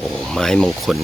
โอ้ไม้มงคล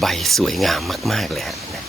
ใบสวยงามมาก ๆ เลยฮะนะ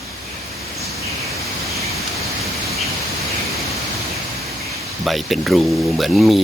ใบเป็นรูเหมือนมี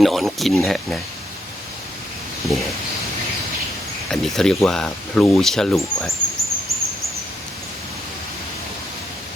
หนอนกินฮะนะเนี่ยอันนี้เขาเรียกว่า พลูฉลุฮะ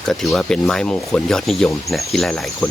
ก็ถือว่าเป็นไม้มงคลยอดนิยมนะที่หลาย ๆ คน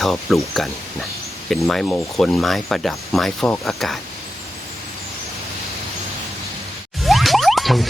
ชอบปลูกกันนะเป็นไม้มงคลไม้ประดับไม้ฟอกอากาศ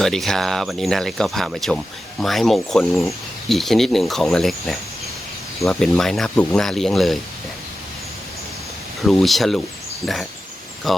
สวัสดีครับวันนี้นาเล็กก็พามาชม ไม้มงคลอีกชนิดหนึ่งของนาเล็กนะว่าเป็นไม้น่าปลูกน่าเลี้ยงเลยพลูฉลุนะฮะก็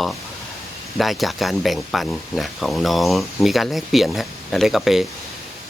ได้จากการแบ่งปันนะของน้องมีการแลกเปลี่ยนฮะนาเล็กก็ไป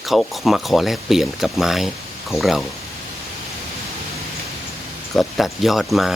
เขามาขอแลกเปลี่ยนกับไม้ของเรา ก็ตัดยอดมา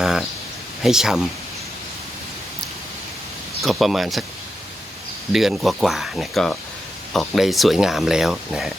ให้ชำก็ประมาณสักเดือนกว่าๆเนี่ยก็ ออกได้สวยงามแล้วนะฮะ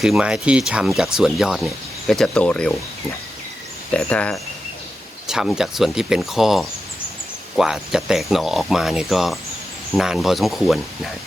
คือไม้ที่ชำจากส่วนยอดเนี่ยก็จะโตเร็วนะแต่ถ้าชำจากส่วนที่เป็นข้อกว่าจะแตกหน่อออกมาเนี่ยก็นานพอสมควรนะฮะ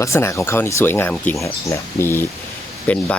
ลักษณะของเขานี่สวยงามจริงฮะนะมี เป็นใบ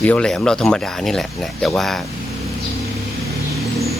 เรียวแหลมเราธรรมดานี่แหละนะแต่ว่า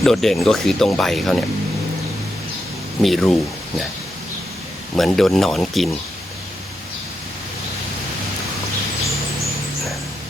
โดดเด่นก็คือตรงใบเขาเนี่ย มีรูนะเหมือนโดนหนอนกิน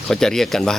เขาจะเรียกกันว่า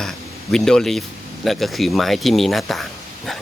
window leaf นั่นก็คือไม้ที่มีหน้าต่างนะ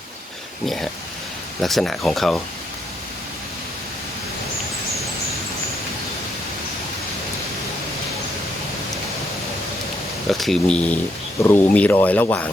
เนี่ยฮะลักษณะของเขา ก็คือมีรูมีรอยระหว่าง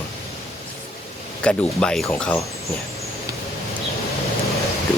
กระดูกใบของเขาเนี่ยดู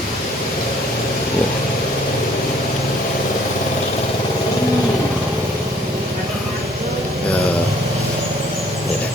เออเนี่ยนะ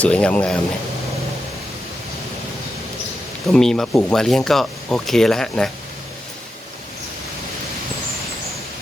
สวยๆงามๆเนี่ยก็มีมาปลูกมาเลี้ยงก็โอเคแล้วฮะนะ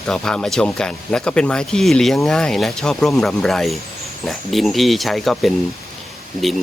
ก็พามาชมกันนะก็เป็นไม้ที่เลี้ยงง่ายนะ ชอบร่มรำไร นะดินที่ใช้ก็เป็นดิน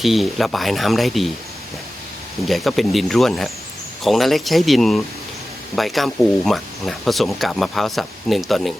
ที่ระบายน้ำได้ดีนะส่วนใหญ่ก็เป็นดินร่วนฮะของนาเล็กใช้ดินใบก้ามปูหมักนะผสมกับมะพร้าวสับหนึ่งต่อหนึ่ง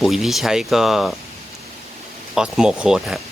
ปุ๋ยที่ใช้ก็ออสโมโคดฮะ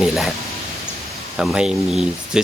นี่แหละฮะทำให้มี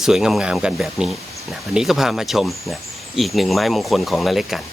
สวยๆงามๆกันแบบนี้นะวันนี้ก็พามาชมนะอีกหนึ่งไม้มงคลของนาเล็กกัน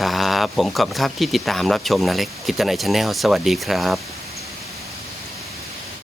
ครับ ผมขอบคุณครับที่ติดตามรับชมนะเล็กกิจในชาแนลสวัสดีครับ